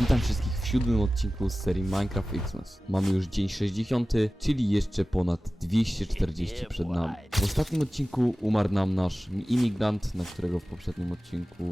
Witam wszystkich w siódmym odcinku z serii Minecraft Xmas. Mamy już dzień 60, czyli jeszcze ponad 240 przed nami. W ostatnim odcinku umarł nam nasz imigrant, na którego w poprzednim odcinku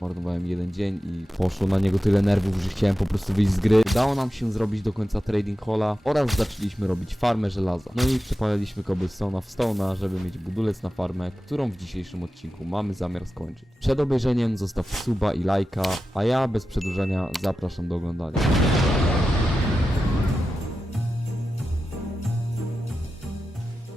marnowałem jeden dzień i poszło na niego tyle nerwów, że chciałem po prostu wyjść z gry. Udało nam się zrobić do końca trading halla oraz zaczęliśmy robić farmę żelaza. No i przepaliliśmy cobblestone'a w stone'a, żeby mieć budulec na farmę, którą w dzisiejszym odcinku mamy zamiar skończyć. Przed obejrzeniem zostaw suba i lajka, a ja bez przedłużania zapraszam do oglądania.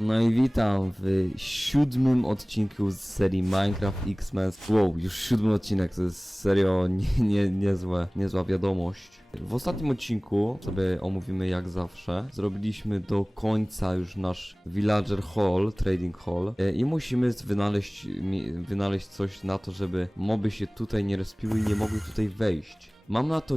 No i witam w siódmym odcinku z serii Minecraft X-Men. Wow, już siódmy odcinek, to jest serio nie, nie, niezłe, niezła wiadomość. W ostatnim odcinku sobie omówimy jak zawsze. Zrobiliśmy do końca już nasz Villager Hall, Trading Hall e, i musimy wynaleźć, wynaleźć coś na to, żeby moby się tutaj nie respiły i nie mogły tutaj wejść. Mam na to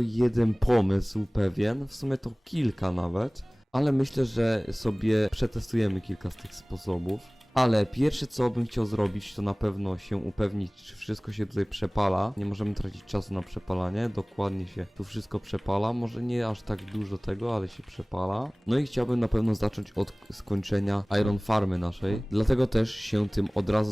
jeden pomysł pewien, w sumie to kilka nawet. Ale myślę, że sobie przetestujemy kilka z tych sposobów. Ale pierwsze co bym chciał zrobić, to na pewno się upewnić, czy wszystko się tutaj przepala. Nie możemy tracić czasu na przepalanie, dokładnie się tu wszystko przepala. Może nie aż tak dużo tego, ale się przepala. No i chciałbym na pewno zacząć od skończenia Iron Farmy naszej. Dlatego też się tym od razu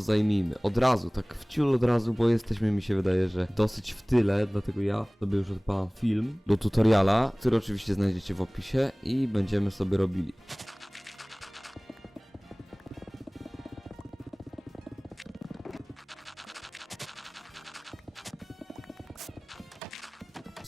zajmijmy. Od razu, tak w ciul od razu, bo jesteśmy mi się wydaje, że dosyć w tyle. Dlatego ja sobie już odpalam film do tutoriala, który oczywiście znajdziecie w opisie i będziemy sobie robili.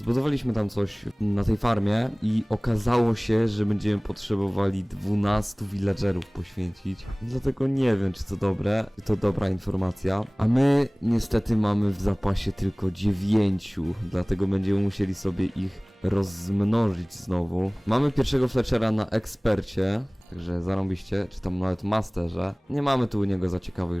Zbudowaliśmy tam coś na tej farmie i okazało się, że będziemy potrzebowali 12 villagerów poświęcić. Dlatego nie wiem, czy to dobre, czy to dobra informacja. A my niestety mamy w zapasie tylko 9, dlatego będziemy musieli sobie ich rozmnożyć znowu. Mamy pierwszego Fletchera na ekspercie, także zarąbiście, czy tam nawet masterze. Nie mamy tu u niego za ciekawych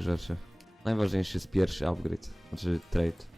rzeczy. Najważniejszy jest pierwszy upgrade, znaczy trade.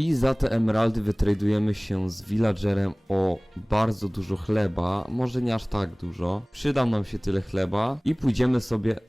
I za te emeraldy wytradujemy się z villagerem o bardzo dużo chleba, może nie aż tak dużo. Przyda nam się tyle chleba i pójdziemy sobie...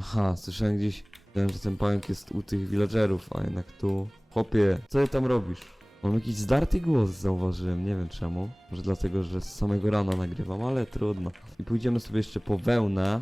Aha, słyszałem gdzieś, wiem, że ten pająk jest u tych villagerów, a jednak tu... Chłopie, co ty tam robisz? Mam jakiś zdarty głos, zauważyłem, nie wiem czemu. Może dlatego, że z samego rana nagrywam, ale trudno. I pójdziemy sobie jeszcze po wełnę.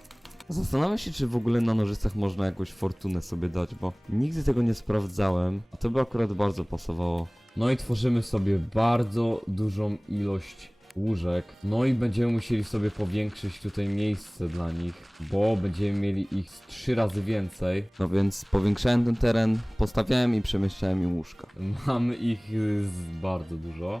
Zastanawiam się, czy w ogóle na nożycach można jakąś fortunę sobie dać, bo nigdy tego nie sprawdzałem, a to by akurat bardzo pasowało. No i tworzymy sobie bardzo dużą ilość łóżek. No i będziemy musieli sobie powiększyć tutaj miejsce dla nich, bo będziemy mieli ich z trzy razy więcej. No więc powiększałem ten teren, postawiałem i przemieszczałem im łóżka. Mamy ich y, z bardzo dużo,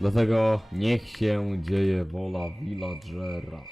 dlatego niech się dzieje wola villagera.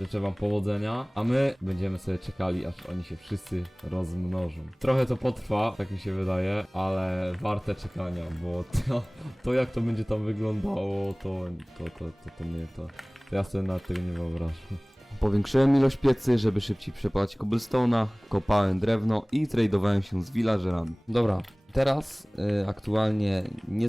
Życzę wam powodzenia, a my będziemy sobie czekali, aż oni się wszyscy rozmnożą. Trochę to potrwa, tak mi się wydaje, ale warte czekania, bo to, to jak to będzie tam wyglądało, to, to, to, to, to mnie to, to ja sobie na tego nie wyobrażam. Powiększyłem ilość piecy, żeby szybciej przepalać cobblestone'a, kopałem drewno i tradowałem się z villagerami. Dobra, teraz y, aktualnie nie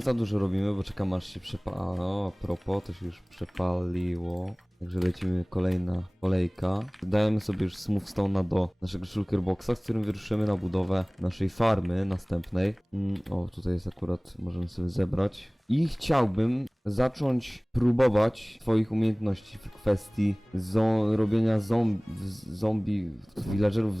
za dużo robimy, bo czekam aż się przepala. O, a propos, to się już przepaliło. Także lecimy kolejna kolejka. Dajemy sobie już Smoothstone'a do naszego shulker boxa, z którym wyruszymy na budowę naszej farmy następnej. Mm, o, tutaj jest akurat, możemy sobie zebrać. I chciałbym zacząć próbować swoich umiejętności w kwestii zo- robienia zom- w- zombie, villagerów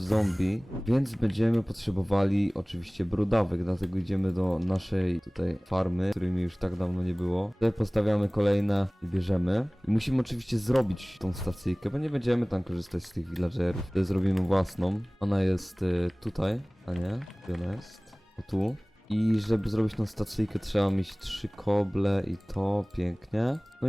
zombie, więc będziemy potrzebowali oczywiście brudawek, dlatego idziemy do naszej tutaj farmy, której mi już tak dawno nie było. Tutaj postawiamy kolejne i bierzemy. I musimy oczywiście zrobić tą stacyjkę, bo nie będziemy tam korzystać z tych villagerów. Tutaj zrobimy własną. Ona jest y, tutaj, a nie? Gdzie ona jest? O tu. I żeby zrobić tą stacyjkę trzeba mieć trzy koble i to pięknie. No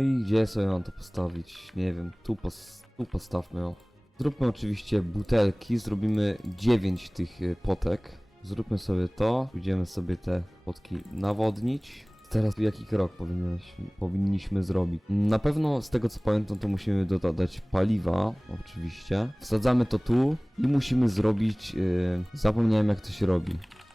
i gdzie sobie mam to postawić? Nie wiem, tu, pos tu postawmy o. Zróbmy oczywiście butelki, zrobimy 9 tych y, potek. Zróbmy sobie to, będziemy sobie te potki nawodnić. Teraz jaki krok powinniśmy, powinniśmy zrobić? Na pewno z tego co pamiętam to musimy dodać paliwa, oczywiście. Wsadzamy to tu i musimy zrobić, yy, zapomniałem jak to się robi.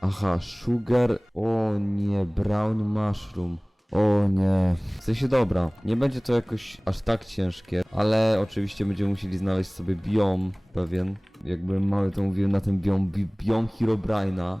Aha, sugar, o nie, brown mushroom. O nie. W sensie dobra, nie będzie to jakoś aż tak ciężkie, ale oczywiście będziemy musieli znaleźć sobie biom pewien. Jakby mały to mówiłem na ten biom, bi biom Herobrine'a.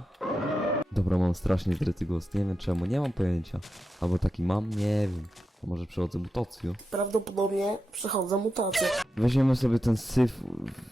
Dobra, mam strasznie zryty głos, nie wiem czemu, nie mam pojęcia. Albo taki mam, nie wiem. To może przechodzę mutację. Prawdopodobnie przechodzę mutację. Weźmiemy sobie ten syf,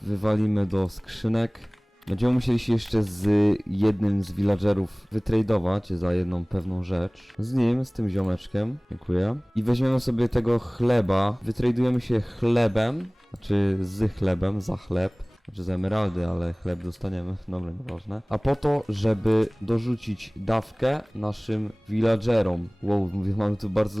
wywalimy do skrzynek. Będziemy musieli się jeszcze z jednym z villagerów wytradować za jedną pewną rzecz. Z nim, z tym ziomeczkiem. Dziękuję. I weźmiemy sobie tego chleba. Wytradujemy się chlebem. Znaczy z chlebem, za chleb. Znaczy za emeraldy, ale chleb dostaniemy. Dobra, nieważne. A po to, żeby dorzucić dawkę naszym villagerom. Wow, mamy tu bardzo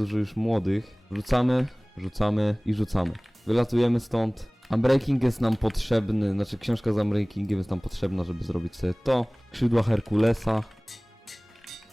dużo już młodych. Rzucamy, rzucamy i rzucamy. Wylatujemy stąd. Unbreaking jest nam potrzebny, znaczy książka z Unbreakingiem jest nam potrzebna, żeby zrobić sobie to. Skrzydła Herkulesa.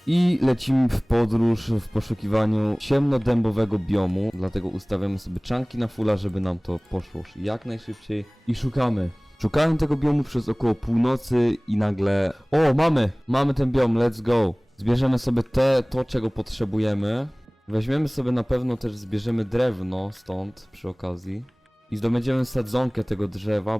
I lecimy w podróż w poszukiwaniu ciemnodębowego biomu, dlatego ustawiamy sobie czanki na fulla, żeby nam to poszło jak najszybciej. I szukamy. Szukałem tego biomu przez około północy i nagle... O, mamy! Mamy ten biom, let's go! Zbierzemy sobie te, to czego potrzebujemy. Weźmiemy sobie na pewno też, zbierzemy drewno stąd przy okazji. I zdobędziemy sadzonkę tego drzewa,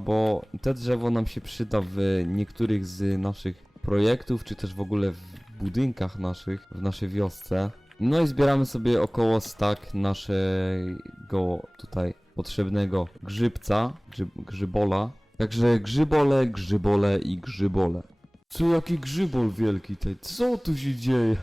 bo te drzewo nam się przyda w niektórych z naszych projektów, czy też w ogóle w budynkach naszych, w naszej wiosce. No i zbieramy sobie około stak naszego tutaj potrzebnego grzybca, grzyb, grzybola. Także grzybole, grzybole i grzybole. Co jaki grzybol wielki tej, co tu się dzieje?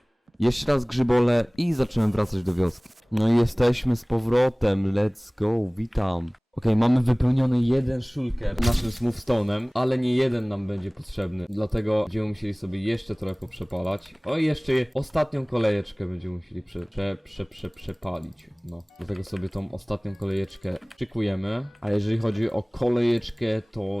Jeszcze raz grzybole i zacząłem wracać do wioski. No i jesteśmy z powrotem, let's go, witam. Okej, mamy wypełniony jeden shulker naszym smoothstone'em, ale nie jeden nam będzie potrzebny, dlatego będziemy musieli sobie jeszcze trochę poprzepalać. O, i jeszcze je- ostatnią kolejeczkę będziemy musieli prze, prze, prze, prze, przepalić. No, dlatego sobie tą ostatnią kolejeczkę szykujemy. A jeżeli chodzi o kolejeczkę, to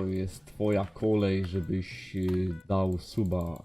jest twoja kolej, żebyś yy, dał suba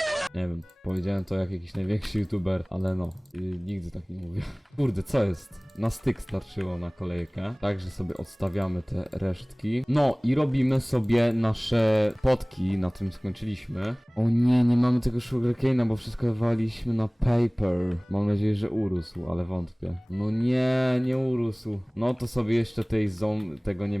nie wiem, powiedziałem to jak jakiś największy youtuber, ale no, y, nigdy tak nie mówię. Kurde, co jest? Na styk starczyło na kolejkę, także sobie odstawiamy te resztki. No i robimy sobie nasze potki, na tym skończyliśmy. O nie, nie mamy tego sugarcane'a, bo wszystko waliśmy na paper. Mam nadzieję, że urósł, ale wątpię. No nie, nie urósł. No to sobie jeszcze tej zom, tego nie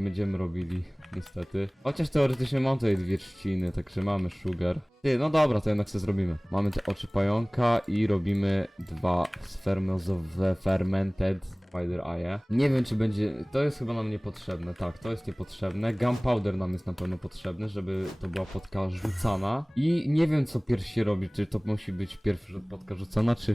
będziemy robili. Niestety. Chociaż teoretycznie mam tutaj dwie trzciny, także mamy sugar. Ty, no dobra, to jednak sobie zrobimy. Mamy te oczy pająka i robimy dwa sfermozowe fermented spider eye. Nie wiem, czy będzie... To jest chyba nam niepotrzebne. Tak, to jest niepotrzebne. Gunpowder nam jest na pewno potrzebny, żeby to była potka rzucana. I nie wiem, co pierw się robi. Czy to musi być pierw potka rzucana, czy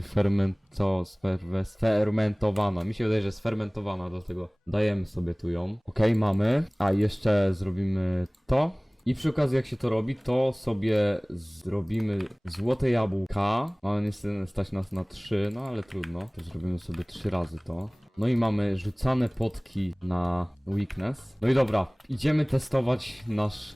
fermento... Sferwe, sfermentowana. Mi się wydaje, że sfermentowana, do tego dajemy sobie tu ją. Okej, mamy. A jeszcze zrobimy to. I przy okazji jak się to robi, to sobie zrobimy złote jabłka. Mamy niestety stać nas na 3, no ale trudno. To zrobimy sobie 3 razy to. No i mamy rzucane potki na weakness. No i dobra, idziemy testować nasz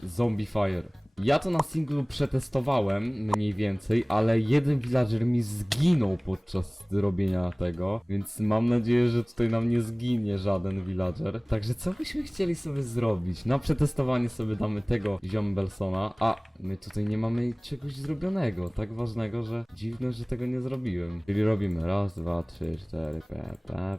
zombie fire. Ja to na singlu przetestowałem mniej więcej, ale jeden villager mi zginął podczas robienia tego, więc mam nadzieję, że tutaj nam nie zginie żaden villager. Także co byśmy chcieli sobie zrobić? Na przetestowanie sobie damy tego ziom Belsona, a my tutaj nie mamy czegoś zrobionego, tak ważnego, że dziwne, że tego nie zrobiłem. Czyli robimy raz, dwa, trzy, cztery, p, p,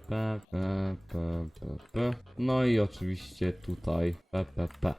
p, p, p, p, p. No i oczywiście tutaj.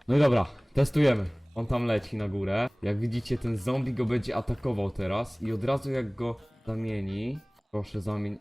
No i dobra, testujemy. On tam leci na górę. Jak widzicie, ten zombie go będzie atakował teraz i od razu jak go zamieni, proszę zamień.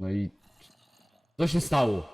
No i co się stało?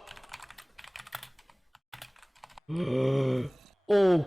O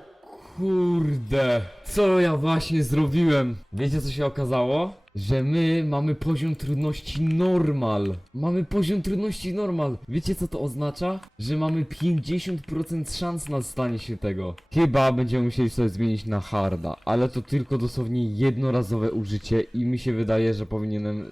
kurde, co ja właśnie zrobiłem? Wiecie co się okazało? Że my mamy poziom trudności normal. Mamy poziom trudności normal. Wiecie co to oznacza? Że mamy 50% szans na stanie się tego. Chyba będziemy musieli sobie zmienić na harda, ale to tylko dosłownie jednorazowe użycie i mi się wydaje, że powinienem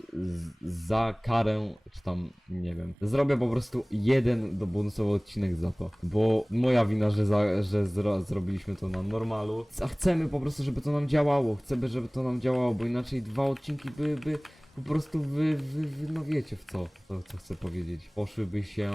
za karę, czy tam, nie wiem, zrobię po prostu jeden do bonusowy odcinek za to, bo moja wina, że, za, że zro, zrobiliśmy to na normalu, a chcemy po prostu, żeby to nam działało, chcemy, żeby to nam działało, bo inaczej dwa odcinki byłyby po prostu wy, wy, wy no wiecie w co, co, co chcę powiedzieć. Poszłyby się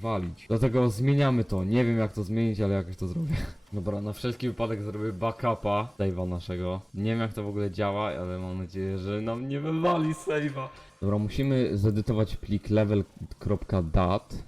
walić. Dlatego zmieniamy to. Nie wiem jak to zmienić, ale jakoś to zrobię. Dobra, na wszelki wypadek zrobię backupa save'a naszego. Nie wiem jak to w ogóle działa, ale mam nadzieję, że nam nie wywali save'a. Dobra, musimy zedytować plik level.dat.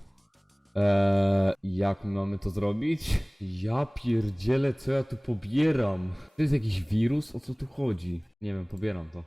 Eee, jak mamy to zrobić? Ja pierdzielę, co ja tu pobieram? To jest jakiś wirus? O co tu chodzi? Nie wiem, pobieram to.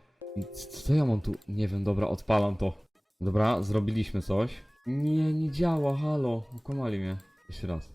Co ja mam tu? Nie wiem, dobra, odpalam to. Dobra, zrobiliśmy coś. Nie, nie działa, halo, okłamali mnie. Jeszcze raz.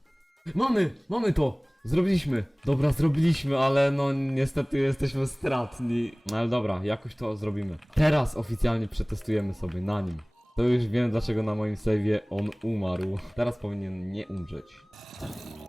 Mamy! Mamy to! Zrobiliśmy! Dobra, zrobiliśmy, ale no niestety jesteśmy stratni. No ale dobra, jakoś to zrobimy. Teraz oficjalnie przetestujemy sobie na nim. To już wiem dlaczego na moim save'ie on umarł. Teraz powinien nie umrzeć.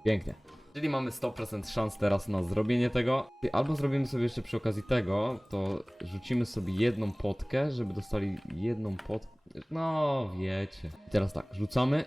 Pięknie. Czyli mamy 100% szans teraz na zrobienie tego. Albo zrobimy sobie jeszcze przy okazji tego, to rzucimy sobie jedną potkę, żeby dostali jedną potkę. No, wiecie. I teraz tak, rzucamy.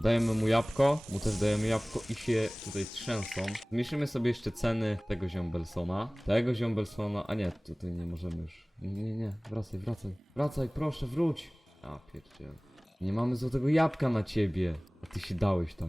Dajemy mu jabłko, mu też dajemy jabłko i się tutaj trzęsą. Zmniejszymy sobie jeszcze ceny tego ziombelsona. Tego ziombelsona, a nie, tutaj nie możemy już. Nie, nie, nie, wracaj, wracaj. Wracaj, proszę, wróć. A, pierdziel. Nie mamy złotego jabłka na ciebie. A ty się dałeś tak.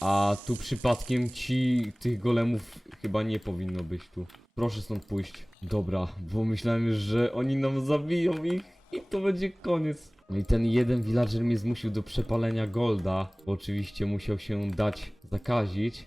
A tu przypadkiem ci tych golemów chyba nie powinno być tu. Proszę stąd pójść. Dobra, bo myślałem że oni nam zabiją ich i to będzie koniec. No i ten jeden villager mnie zmusił do przepalenia golda, bo oczywiście musiał się dać zakazić.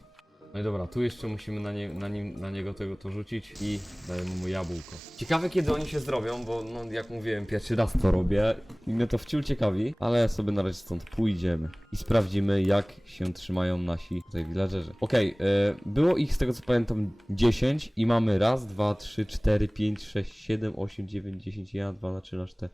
No i dobra, tu jeszcze musimy na, nie, na, nim, na niego tego to rzucić i dajemy mu jabłko. Ciekawe kiedy oni się zrobią, bo no jak mówiłem, pierwszy raz to robię i mnie to wciul ciekawi, ale sobie na razie stąd pójdziemy i sprawdzimy jak się trzymają nasi tutaj villagerzy. Okej, e, było ich z tego co pamiętam 10 i mamy raz, dwa, trzy, cztery, pięć, sześć, siedem, osiem, dziewięć, dziesięć, jeden, dwa, na trzy, na cztery.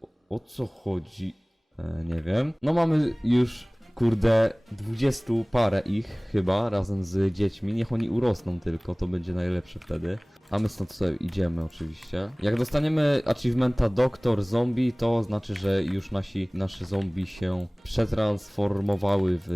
O, o co chodzi? E, nie wiem. No mamy już, kurde, 20 parę ich chyba, razem z dziećmi. Niech oni urosną tylko, to będzie najlepsze wtedy. A my stąd sobie idziemy oczywiście. Jak dostaniemy achievementa Doktor Zombie, to znaczy, że już nasi, nasze zombie się przetransformowały w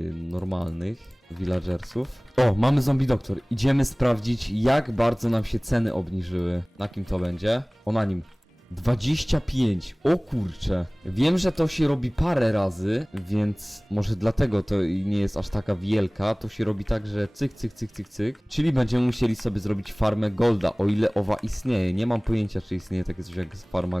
normalnych villagersów. O, mamy zombie doktor. Idziemy sprawdzić, jak bardzo nam się ceny obniżyły. Na kim to będzie? O, na nim. 25. O kurcze. Wiem, że to się robi parę razy, więc może dlatego to nie jest aż taka wielka. To się robi tak, że cyk, cyk, cyk, cyk, cyk. Czyli będziemy musieli sobie zrobić farmę Golda, o ile owa istnieje. Nie mam pojęcia, czy istnieje takie coś jak farma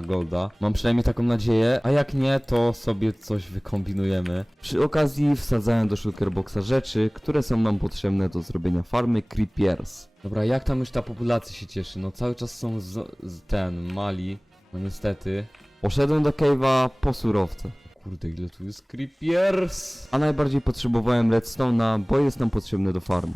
Golda. Mam przynajmniej taką nadzieję, a jak nie, to sobie coś wykombinujemy. Przy okazji wsadzałem do Shulkerboxa rzeczy, które są nam potrzebne do zrobienia farmy Creepiers. Dobra, jak tam już ta populacja się cieszy? No cały czas są z, z ten, mali. No niestety. Poszedłem do cave'a po surowce. Kurde, ile tu jest creepiers! A najbardziej potrzebowałem redstone'a, bo jest nam potrzebny do farm.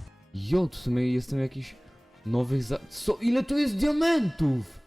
Jo, w sumie jestem jakiś nowych za... Co? Ile tu jest diamentów?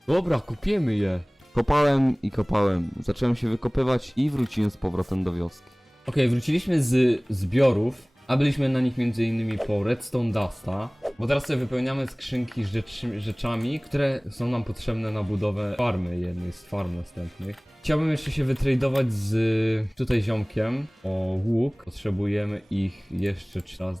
Dobra, kupiemy je. Kopałem i kopałem. Zacząłem się wykopywać i wróciłem z powrotem do wioski. Okej, wróciliśmy z zbiorów, a byliśmy na nich m.in. po Redstone Dusta, bo teraz sobie wypełniamy skrzynki rzeczy, rzeczami, które są nam potrzebne na budowę farmy, jednej z farm następnych. Chciałbym jeszcze się wytradować z tutaj ziomkiem o łuk. Potrzebujemy ich jeszcze raz,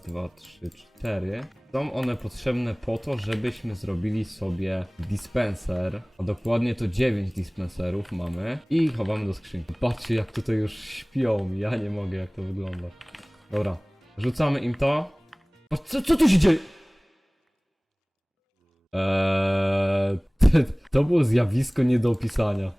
dwa, trzy, cztery. Są one potrzebne po to, żebyśmy zrobili sobie dispenser, a dokładnie to 9 dispenserów mamy i chowamy do skrzynki. Patrzcie jak tutaj już śpią, ja nie mogę jak to wygląda. Dobra, rzucamy im to. Co, co tu się dzieje? Eee, to było zjawisko nie do opisania.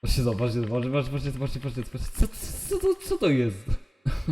Patrzcie, zobaczcie, zobaczcie, patrzcie, patrzcie, patrzcie, patrzcie, co, co, co, co to jest?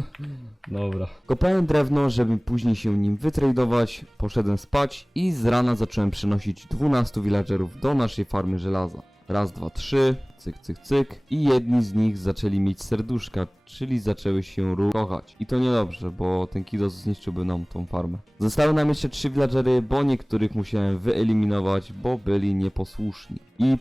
Dobra. Kopałem drewno, żeby później się nim wytradować, poszedłem spać i z rana zacząłem przynosić 12 villagerów do naszej farmy żelaza. Raz, dwa, trzy, cyk, cyk, cyk. I jedni z nich zaczęli mieć serduszka, czyli zaczęły się kochać. I to niedobrze, bo ten kidos zniszczyłby nam tą farmę. Zostały nam jeszcze trzy villagery, bo niektórych musiałem wyeliminować, bo byli nieposłuszni. I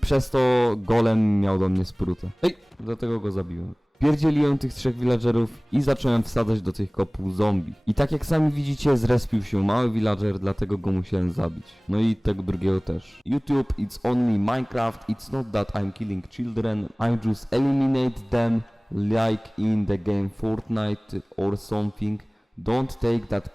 przez to golem miał do mnie sprutę. Ej, dlatego go zabiłem. Pierdzieliłem tych trzech villagerów i zacząłem wsadzać do tych kopów zombie. I tak jak sami widzicie, zrespił się mały villager, dlatego go musiałem zabić. No i tego drugiego też. YouTube, it's only Minecraft, it's not that I'm killing children, I just eliminate them like in the game Fortnite or something. Don't take that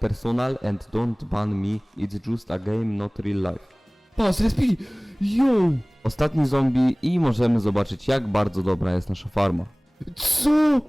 personal and don't ban me, it's just a game, not real life. Pas, respili! Yo! ostatni zombie i możemy zobaczyć jak bardzo dobra jest nasza farma. Co?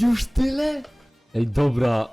Już tyle? Ej, dobra,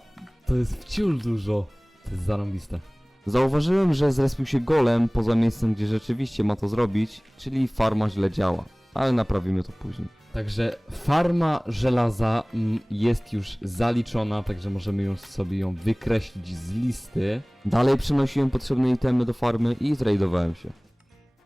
to jest wciul dużo. To jest zarąbiste. Zauważyłem, że zrespił się golem poza miejscem, gdzie rzeczywiście ma to zrobić, czyli farma źle działa. Ale naprawimy to później. Także farma żelaza mm, jest już zaliczona, także możemy już sobie ją wykreślić z listy. Dalej przenosiłem potrzebne itemy do farmy i zrajdowałem się.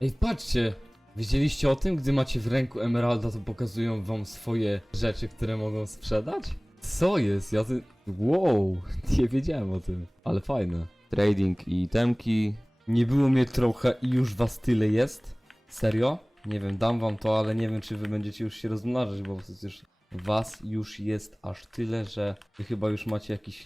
Ej, patrzcie! Wiedzieliście o tym, gdy macie w ręku emeralda, to pokazują wam swoje rzeczy, które mogą sprzedać? Co jest? Ja ty... Wow, nie wiedziałem o tym, ale fajne. Trading i itemki. Nie było mnie trochę i już was tyle jest? Serio? Nie wiem, dam wam to, ale nie wiem, czy wy będziecie już się rozmnażać, bo przecież was już jest aż tyle, że wy chyba już macie jakiś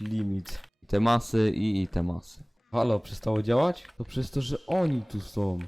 limit. I te masy i, i te masy. Halo, przestało działać? To przez to, że oni tu są.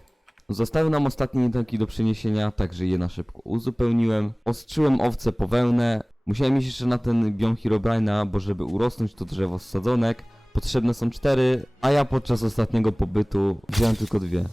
Zostały nam ostatnie jedynki do przeniesienia, także je na szybko uzupełniłem. Ostrzyłem owce po wełnę. Musiałem iść jeszcze na ten biom Herobrine'a, bo żeby urosnąć to drzewo z sadzonek, potrzebne są cztery, a ja podczas ostatniego pobytu wziąłem tylko dwie.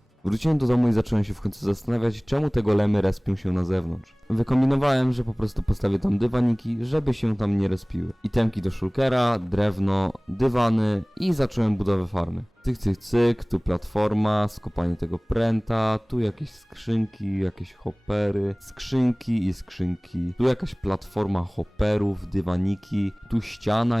Wróciłem do domu i zacząłem się w końcu zastanawiać, czemu te golemy respią się na zewnątrz. Wykombinowałem, że po prostu postawię tam dywaniki, żeby się tam nie respiły. Itemki do shulkera, drewno, dywany i zacząłem budowę farmy. Cyk, cyk, cyk, tu platforma, skopanie tego pręta, tu jakieś skrzynki, jakieś hoppery, skrzynki i skrzynki, tu jakaś platforma hopperów, dywaniki, tu ściana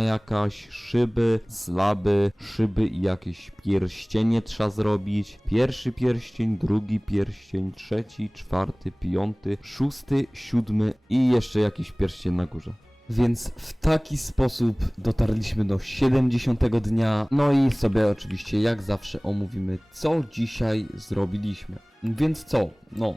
jakaś, szyby, slaby, szyby i jakieś pierścienie trzeba zrobić. Pierwszy pierścień, drugi pierścień, trzeci, czwarty, piąty, szósty, siódmy i jeszcze jakiś pierścień na górze. Więc w taki sposób dotarliśmy do 70 dnia. No i sobie oczywiście jak zawsze omówimy, co dzisiaj zrobiliśmy. Więc co? No,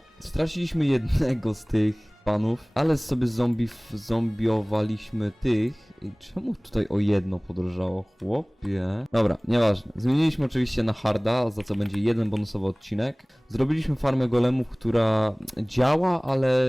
straciliśmy jednego z tych panów, ale sobie zombie zombiowaliśmy tych. I czemu tutaj o jedno podrożało, chłopie? Dobra, nieważne. Zmieniliśmy oczywiście na harda, za co będzie jeden bonusowy odcinek. Zrobiliśmy farmę golemów, która działa, ale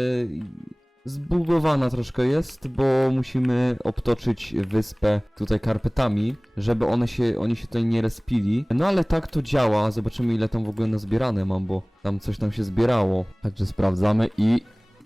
zbugowana troszkę jest, bo musimy obtoczyć wyspę tutaj karpetami, żeby one się, oni się tutaj nie respili. No ale tak to działa, zobaczymy ile tam w ogóle nazbierane mam, bo tam coś tam się zbierało. Także sprawdzamy i...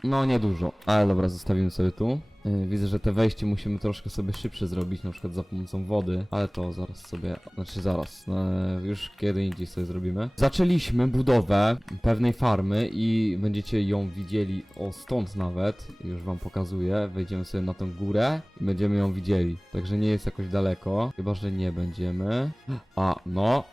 No niedużo, ale dobra, zostawimy sobie tu. Yy, Widzę, że te wejście musimy troszkę sobie szybsze zrobić, na przykład za pomocą wody, ale to zaraz sobie, znaczy zaraz, yy, już kiedy indziej sobie zrobimy. Zaczęliśmy budowę pewnej farmy i będziecie ją widzieli o stąd nawet, już wam pokazuję, wejdziemy sobie na tą górę i będziemy ją widzieli, także nie jest jakoś daleko, chyba, że nie będziemy. A, no,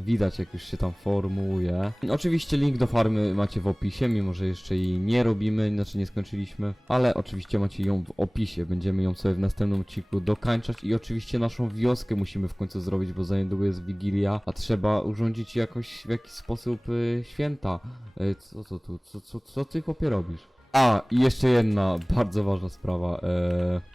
Widać jak już się tam formułuje. Oczywiście link do farmy macie w opisie, mimo że jeszcze jej nie robimy, znaczy nie skończyliśmy. Ale oczywiście macie ją w opisie, będziemy ją sobie w następnym odcinku dokańczać i oczywiście naszą wioskę musimy w końcu zrobić, bo za niedługo jest Wigilia, a trzeba urządzić jakoś w jakiś sposób y, święta. Y, co to tu, co, co, co ty chłopie robisz? A, i jeszcze jedna bardzo ważna sprawa. E...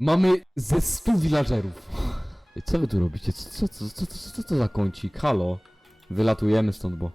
Mamy ze 100 villagerów. Co wy tu robicie? Co, co, co, co, co, co to za kącik? Halo? Wylatujemy stąd, bo...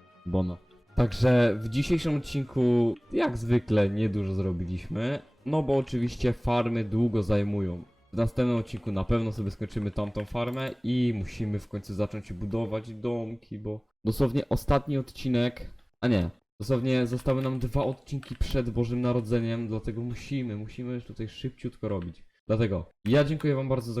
Bono. Także w dzisiejszym odcinku, jak zwykle, niedużo zrobiliśmy. No bo oczywiście farmy długo zajmują. W następnym odcinku na pewno sobie skończymy tamtą farmę i musimy w końcu zacząć budować domki, bo dosłownie ostatni odcinek, a nie, dosłownie zostały nam dwa odcinki przed Bożym Narodzeniem, dlatego musimy, musimy tutaj szybciutko robić. Dlatego ja dziękuję wam bardzo za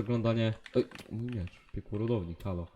oglądanie. Oj, mój miecz, piekło rodownik, halo.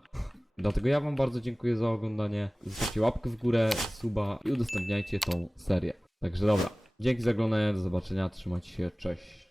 Dlatego ja wam bardzo dziękuję za oglądanie. Zostawcie łapkę w górę, suba i udostępniajcie tą serię. Także dobra, dzięki za oglądanie, do zobaczenia, trzymajcie się, cześć.